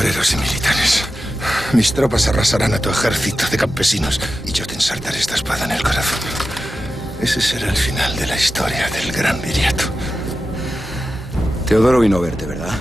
obreros y militares. Mis tropas arrasarán a tu ejército de campesinos y yo te ensartaré esta espada en el corazón. Ese será el final de la historia del gran Viriato. Teodoro vino a verte, ¿verdad?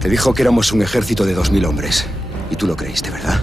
Te dijo que éramos un ejército de dos mil hombres. Y tú lo creíste, ¿verdad?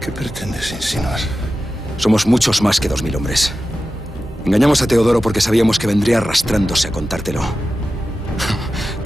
¿Qué pretendes insinuar? Somos muchos más que dos mil hombres. Engañamos a Teodoro porque sabíamos que vendría arrastrándose a contártelo.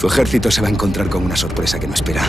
Tu ejército se va a encontrar con una sorpresa que no espera.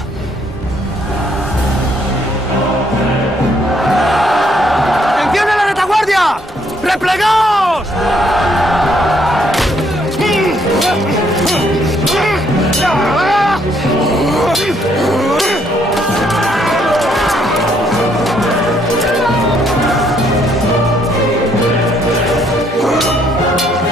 ¡Atención a la retaguardia! ¡Replegaos!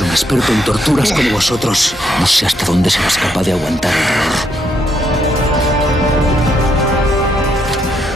Soy un experto en torturas como vosotros. No sé hasta dónde serás capaz de aguantar el dolor.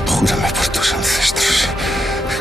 Júrame por tus ancestros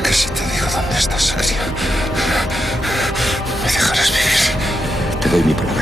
que si te digo dónde está Sacria, me dejarás vivir. Te doy mi palabra.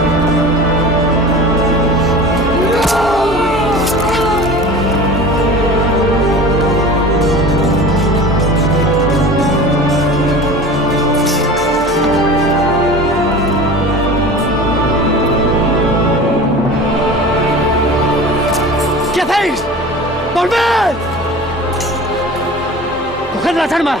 ¡Coged las armas!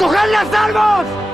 ¡Coged las armas!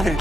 ¡No! ¡Padre!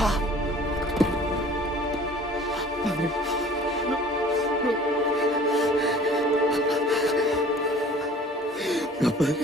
No, padre.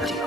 Darío.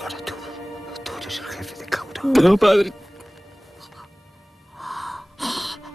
Ahora tú. Tú eres el jefe de Cauro. No, padre.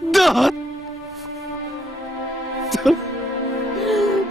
No.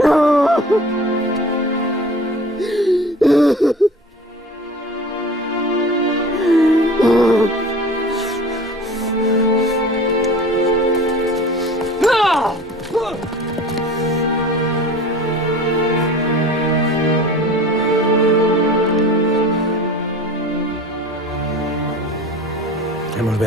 Hemos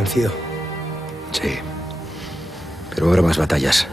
vencido. Sí. Pero habrá más batallas.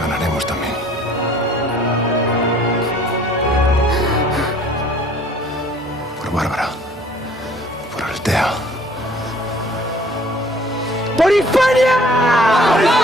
Ganaremos también. Por Bárbara. Por Altea. ¡Por Hispania!